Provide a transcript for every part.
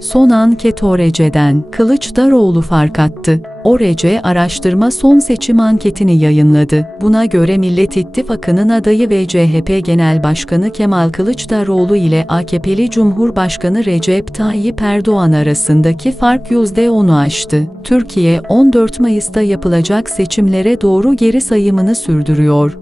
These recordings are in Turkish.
Son anket ORC'den Kılıçdaroğlu fark attı. ORC araştırma son seçim anketini yayınladı. Buna göre Millet İttifakı'nın adayı ve CHP Genel Başkanı Kemal Kılıçdaroğlu ile AKP'li Cumhurbaşkanı Recep Tayyip Erdoğan arasındaki fark %10'u aştı. Türkiye 14 Mayıs'ta yapılacak seçimlere doğru geri sayımını sürdürüyor.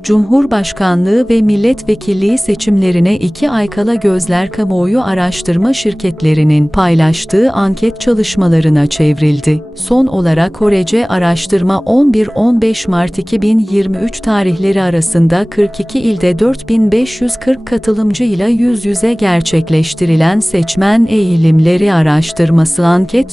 Cumhurbaşkanlığı ve milletvekilliği seçimlerine iki ay kala gözler kamuoyu araştırma şirketlerinin paylaştığı anket çalışmalarına çevrildi. Son olarak ORC araştırma 11-15 Mart 2023 tarihleri arasında 42 ilde 4540 katılımcı ile yüz yüze gerçekleştirilen seçmen eğilimleri araştırması anket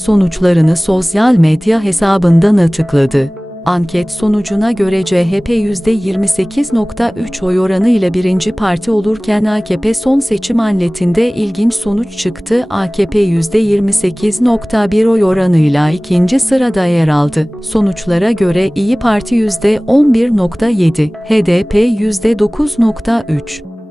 sonuçlarını sosyal medya hesabından açıkladı. Anket sonucuna göre CHP %28.3 oy oranı ile birinci parti olurken AKP son seçim anketinde ilginç sonuç çıktı. AKP %28.1 oy oranıyla ikinci sırada yer aldı. Sonuçlara göre İyi Parti %11.7, HDP %9.3,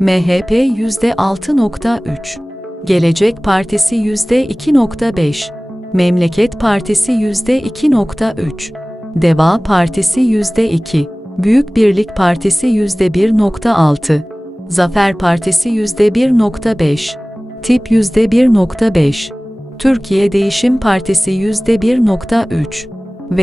MHP %6.3, Gelecek Partisi %2.5, Memleket Partisi %2.3, Deva Partisi %2, Büyük Birlik Partisi %1.6, Zafer Partisi %1.5, Tip %1.5, Türkiye Değişim Partisi %1.3 ve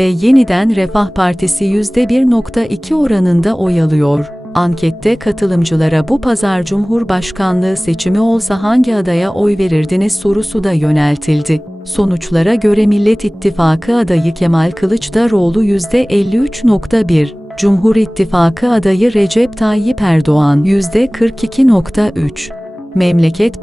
Yeniden Refah Partisi %1.2 oranında oy alıyor. Ankette katılımcılara bu pazar Cumhurbaşkanlığı seçimi olsa hangi adaya oy verirdiniz sorusu da yöneltildi. Sonuçlara göre Millet İttifakı adayı Kemal Kılıçdaroğlu %53.1, Cumhur İttifakı adayı Recep Tayyip Erdoğan %42.3, Memleket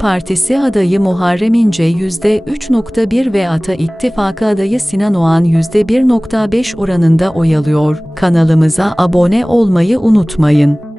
Partisi adayı Muharrem İnce %3.1 ve Ata İttifakı adayı Sinan Oğan %1.5 oranında oy alıyor. Kanalımıza abone olmayı unutmayın.